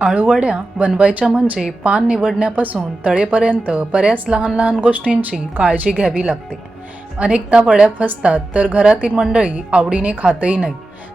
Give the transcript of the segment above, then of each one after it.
आळूवड्या बनवायच्या म्हणजे पान निवडण्यापासून तळेपर्यंत बऱ्याच लहान लहान गोष्टींची काळजी घ्यावी लागते. अनेकदा वड्या फसतात तर घरातील मंडळी आवडीने खातही नाही.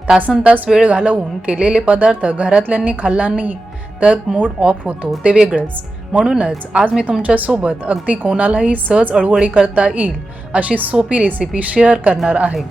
तासन तास वेळ घालवून केलेले पदार्थ घरातल्यांनी खाल्ला नाही तर मूड ऑफ होतो ते वेगळंच. म्हणूनच आज मी तुमच्यासोबत अगदी कोणालाही सहज अळूवळी करता येईल अशी सोपी रेसिपी शेअर करणार आहे.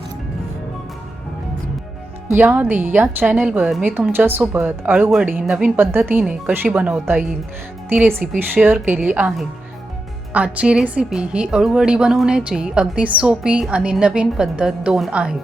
याआधी या चॅनेलवर मी तुमच्यासोबत अळूवडी नवीन पद्धतीने कशी बनवता येईल ती रेसिपी शेअर केली आहे. आजची रेसिपी ही अळूवडी बनवण्याची अगदी सोपी आणि नवीन पद्धत दोन आहे.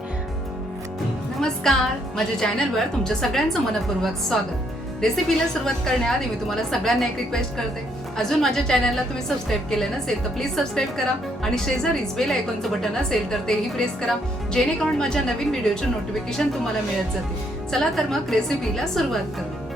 नमस्कार माझ्या चॅनलवर तुमच्या सगळ्यांचं मनपूर्वक स्वागत. रेसिपीला सुरुवात करण्याआधी मी तुम्हाला सगळ्यांना एक रिक्वेस्ट करते. अजून माझ्या चॅनलला तुम्ही सबस्क्राईब केलं नसेल तर प्लीज सबस्क्राईब करा आणि शेजारीच बेल आयकॉनचं बटन असेल तर तेही प्रेस करा. जेणेकरून माझ्या नवीन व्हिडिओचे नोटिफिकेशन तुम्हाला मिळत जाते. चला तर मग रेसिपीला सुरुवात करू.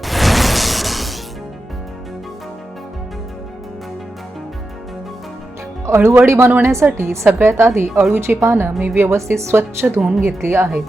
अळूवडी बनवण्यासाठी सगळ्यात आधी अळूची पानं मी व्यवस्थित स्वच्छ धुवून घेतली आहेत.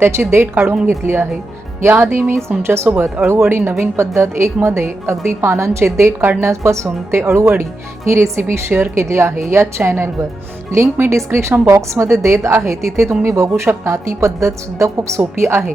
त्याची देठ काढून घेतली आहे. याआधी मी तुमच्यासोबत अळूवडी नवीन पद्धत एकमध्ये अगदी पानांचे देठ काढण्यापासून ते अळूवडी ही रेसिपी शेअर केली आहे या चॅनलवर लिंक मी डिस्क्रिप्शन बॉक्समध्ये देत आहे तिथे तुम्ही बघू शकता ती पद्धतसुद्धा खूप सोपी आहे.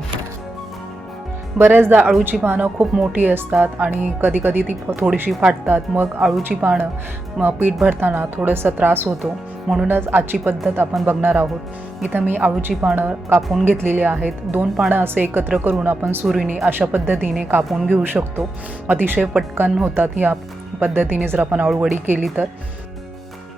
बऱ्याचदा अळूची पानं खूप मोठी असतात आणि कधीकधी ती फ- थोडीशी फाटतात. मग अळूची पानं पीठ भरताना थोडंसं त्रास होतो. म्हणूनच आजची पद्धत आपण बघणार आहोत. इथं मी अळूची पानं कापून घेतलेली आहेत. दोन पानं असे एकत्र करून आपण सुरीने अशा पद्धतीने कापून घेऊ शकतो. अतिशय पटकन होतात या पद्धतीने जर आपण आळूवडी केली तर.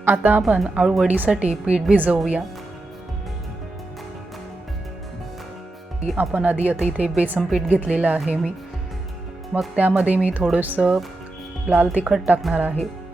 आता आपण आळूवडीसाठी पीठ भिजवूया. आपण आधी आता इथे बेसन पीठ घेतलेलं आहे मी. मग त्यामध्ये मी थोडंसं लाल तिखट टाकणार आहे.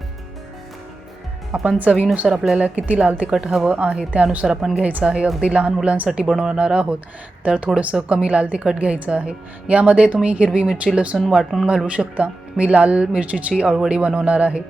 आपण चवीनुसार आपल्याला किती लाल तिखट हवं आहे त्यानुसार आपण घ्यायचं आहे. अगदी लहान मुलांसाठी बनवणार आहोत तर थोडंसं कमी लाल तिखट घ्यायचं आहे. यामध्ये तुम्ही हिरवी मिरची लसूण वाटून घालू शकता. मी लाल मिरचीची अळवडी बनवणार आहे.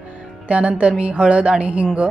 त्यानंतर मी हळद आणि हिंग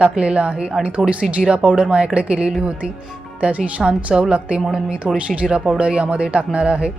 टाकलेलं आहे आणि थोडीशी जिरा पावडर माझ्याकडे केलेली होती. त्याची छान चव लागते म्हणून मी थोडीशी जिरा पावडर यामध्ये टाकणार आहे.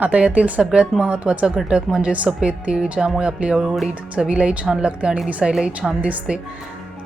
आता यातील सगळ्यात महत्त्वाचा घटक म्हणजे सफेद तीळ ज्यामुळे आपली अळूवडी चवीलाही छान लागते आणि दिसायलाही छान दिसते.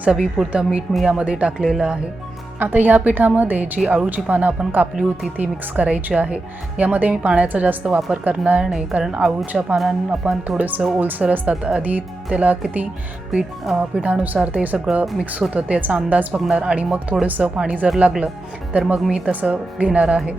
चवीपुरतं मीठ मी यामध्ये टाकलेलं आहे. आता या पिठामध्ये जी अळूची पानं आपण कापली होती ती मिक्स करायची आहे. यामध्ये मी पाण्याचा जास्त वापर करणार नाही कारण अळूच्या पानांना आपण थोडंसं ओलसर असतात. आधी त्याला किती पीठ पिठानुसार ते सगळं मिक्स होतं त्याचा अंदाज बघणार आणि मग थोडंसं पाणी जर लागलं तर मग मी तसं घेणार आहे.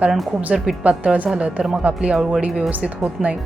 कारण खूप जर पीठ पातळ झालं तर मग आपली आळूवडी व्यवस्थित होत नाही.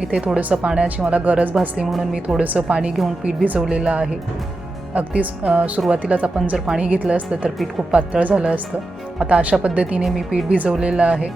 इथे थोडंसं पाण्याची मला गरज भासली म्हणून मी थोडंसं पाणी घेऊन पीठ भिजवलेलं आहे. अगदीच सुरुवातीलाच आपण जर पाणी घेतलं असतं तर पीठ खूप पातळ झालं असतं. आता अशा पद्धतीने मी पीठ भिजवलेलं आहे.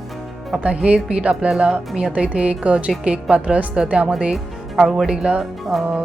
आता हे पीठ आपल्याला मी आता इथे एक जे केक पात्र असतं त्यामध्ये आळूवडीला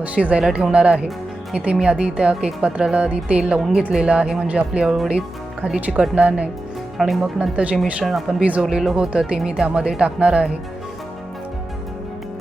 शिजायला ठेवणार आहे. इथे मी आधी त्या केक पात्राला आधी तेल लावून घेतलेलं आहे म्हणजे आपली आळूवडी खाली चिकटणार नाही. आणि मग नंतर जे मिश्रण आपण भिजवलेलं होतं ते मी त्यामध्ये टाकणार आहे.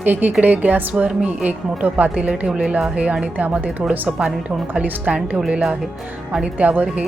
एकीकडे गॅसवर मी एक मोठं पातेलं ठेवलेलं आहे आणि त्यामध्ये थोडंसं पाणी ठेवून खाली स्टँड ठेवलेलं आहे. आणि त्यावर हे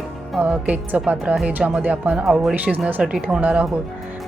केकचं पात्र आहे ज्यामध्ये आपण आवळी शिजण्यासाठी ठेवणार आहोत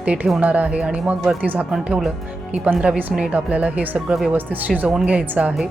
ते ठेवणार आहे. आणि मग वरती झाकण ठेवलं की पंधरा वीस मिनिट आपल्याला हे सगळं व्यवस्थित शिजवून घ्यायचं आहे.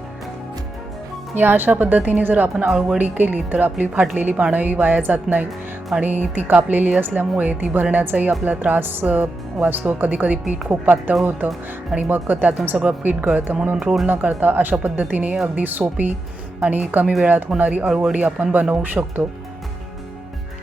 या अशा पद्धतीने जर आपण आळवडी केली तर आपली फाटलेली पानंही वाया जात नाही. आणि ती कापलेली असल्यामुळे ती भरण्याचाही आपला त्रास वाचतो. कधी कधी पीठ खूप पातळ होतं आणि मग त्यातून सगळं पीठ गळतं. म्हणून रोल न करता अशा पद्धतीने अगदी सोपी आणि कमी वेळात होणारी अळवडी आपण बनवू शकतो.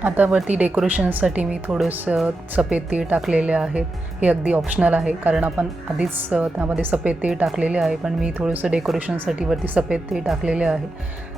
आता वरती डेकोरेशनसाठी मी थोडंसं सफेद तीळ टाकलेले आहेत हे अगदी ऑप्शनल आहे कारण आपण आधीच त्यामध्ये सफेद तीळ टाकलेले आहे पण मी थोडंसं डेकोरेशनसाठी वरती सफेद तीळ टाकलेले आहे.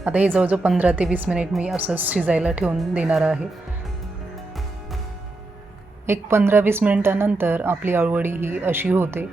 आता हे जवळजवळ पंधरा ते वीस मिनिट मी असंच शिजायला ठेवून देणार आहे. एक पंधरा वीस मिनिटानंतर आपली अळवडी ही अशी होते.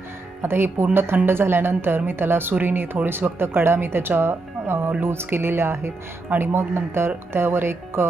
आता हे पूर्ण थंड झाल्यानंतर मी त्याला सुरीने थोडीशी फक्त कडा मी त्याच्या लूज केलेल्या आहेत. आणि मग नंतर त्यावर एक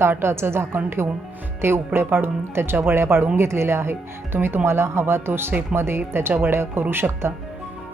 ताटाचं झाकण ठेवून ते उपडे पाडून त्याच्या वड्या पाडून घेतलेल्या आहेत. तुम्ही तुम्हाला हवा तो शेपमध्ये त्याच्या वड्या करू शकता.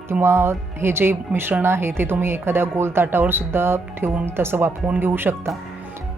किंवा हे जे मिश्रण आहे ते तुम्ही एखाद्या गोल ताटावर सुद्धा ठेवून तसं वाफवून घेऊ शकता.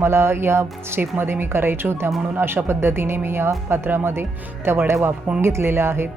मला या शेपमध्ये मी करायच्या होत्या म्हणून अशा पद्धतीने मी या पात्रामध्ये त्या वड्या वाफवून घेतलेल्या आहेत.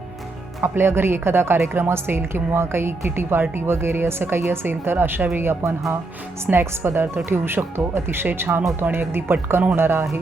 आपल्या घरी एखादा कार्यक्रम असेल किंवा काही किटी पार्टी वगैरे असं काही असेल तर अशा वेळी आपण हा स्नॅक्स पदार्थ ठेवू शकतो. अतिशय छान होतो आणि अगदी पटकन होणारा आहे.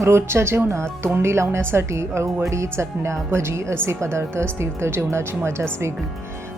रोजच्या जेवणात तोंडी लावण्यासाठी अळूवडी चटण्या भजी असे पदार्थ असतील तर जेवणाची मजाच वेगळी.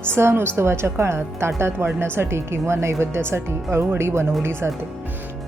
सण उत्सवाच्या काळात ताटात वाढण्यासाठी किंवा नैवेद्यासाठी अळूवडी बनवली जाते.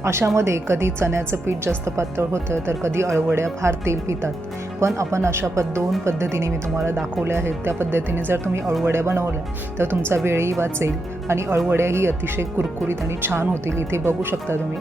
अशामध्ये कधी चण्याचं पीठ जास्त पातळ होतं तर कधी अळवड्या फार तेल पितात. पण आपण अशा पद दोन पद्धतीने मी तुम्हाला दाखवल्या आहेत. त्या पद्धतीने जर तुम्ही अळवड्या बनवल्या तर तुमचा वेळही वाचेल आणि अळवड्याही अतिशय कुरकुरीत आणि छान होतील. इथे बघू शकता तुम्ही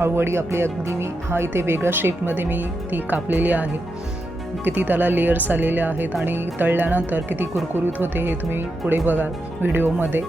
अळवडी आपली अगदी मी हा इथे वेगळ्या शेपमध्ये मी ती कापलेली आहे. किती त्याला लेयर्स आलेले आहेत आणि तळल्यानंतर किती कुरकुरीत होते हे तुम्ही पुढे बघाल व्हिडिओमध्ये.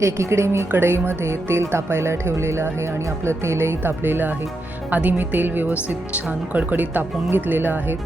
एकीकडे मी कढईमध्ये तेल तापायला ठेवलेलं आहे आणि आपलं तेलही तापलेलं आहे. आधी मी तेल व्यवस्थित छान कडकडीत तापून घेतलेलं आहे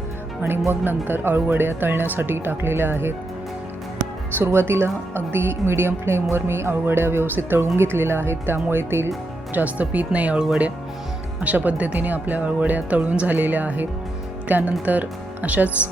आणि मग नंतर अळूवड्या तळण्यासाठी टाकलेल्या आहेत. सुरुवातीला अगदी मीडियम फ्लेमवर मी अळूवड्या व्यवस्थित तळून घेतलेल्या आहेत त्यामुळे तेल जास्त पीत नाही अळूवड्या. अशा पद्धतीने आपल्या अळूवड्या तळून झालेल्या आहेत. त्यानंतर अशाच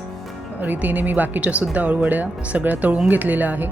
रीतीने मी बाकीच्या सुद्धा अळूवड्या सगळ्या तळून घेतलेल्या आहे.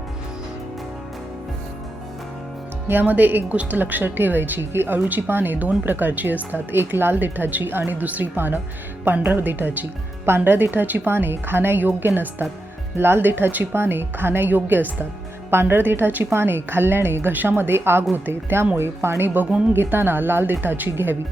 यामध्ये एक गोष्ट लक्षात ठेवायची की अळूची पाने दोन प्रकारची असतात. एक लाल देठाची आणि दुसरी पानं पांढऱ्या देठाची. पांढऱ्या देठाची पाने खाण्यायोग्य नसतात. लाल देठाची पाने खाण्यायोग्य असतात. पांढऱ्या देठाची पाने खाल्ल्याने घशामध्ये आग होते. त्यामुळे पाणी बघून घेताना लाल देठाची घ्यावी.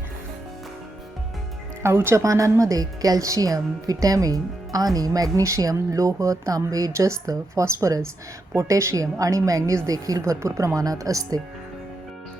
आळूच्या पानांमध्ये कॅल्शियम व्हिटॅमिन आणि मॅग्नेशियम लोह तांबे जस्त फॉस्फरस पोटॅशियम आणि मॅग्नीज देखील भरपूर प्रमाणात असते.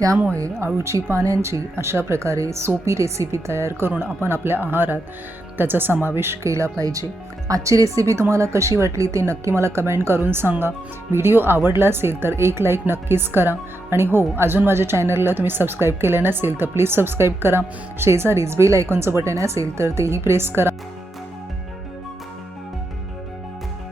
त्यामुळे अळूची पाण्यांची अशा प्रकारे सोपी रेसिपी तयार करून आपण आपल्या आहारात त्याचा समावेश केला पाहिजे. आजची रेसिपी तुम्हाला कशी वाटली ते नक्की मला कमेंट करून सांगा. व्हिडिओ आवडला असेल तर एक लाईक नक्कीच करा. आणि हो अजून माझ्या चॅनलला तुम्ही सबस्क्राईब केलं नसेल तर प्लीज सबस्क्राईब करा. शेजारीच बेल आयकॉनचं बटन असेल तर तेही प्रेस करा.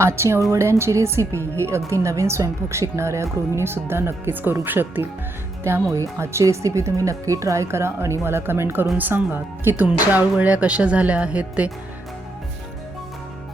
आजची अळवड्यांची रेसिपी ही अगदी नवीन स्वयंपाक शिकणाऱ्या गृहिणीसुद्धा नक्कीच करू शकतील. त्यामुळे आजची रेसिपी तुम्ही नक्की ट्राय करा आणि मला कमेंट करून सांगा की तुमच्या अळवड्या कशा झाल्या आहेत ते.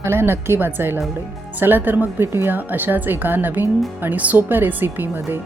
मला नक्की वाचायला आवडेल. चला तर मग भेटूया अशाच एका नवीन आणि सोप्या रेसिपीमध्ये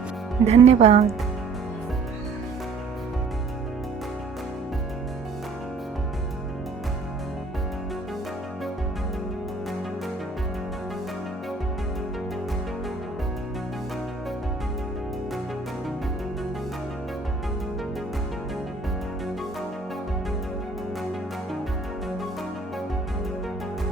धन्यवाद.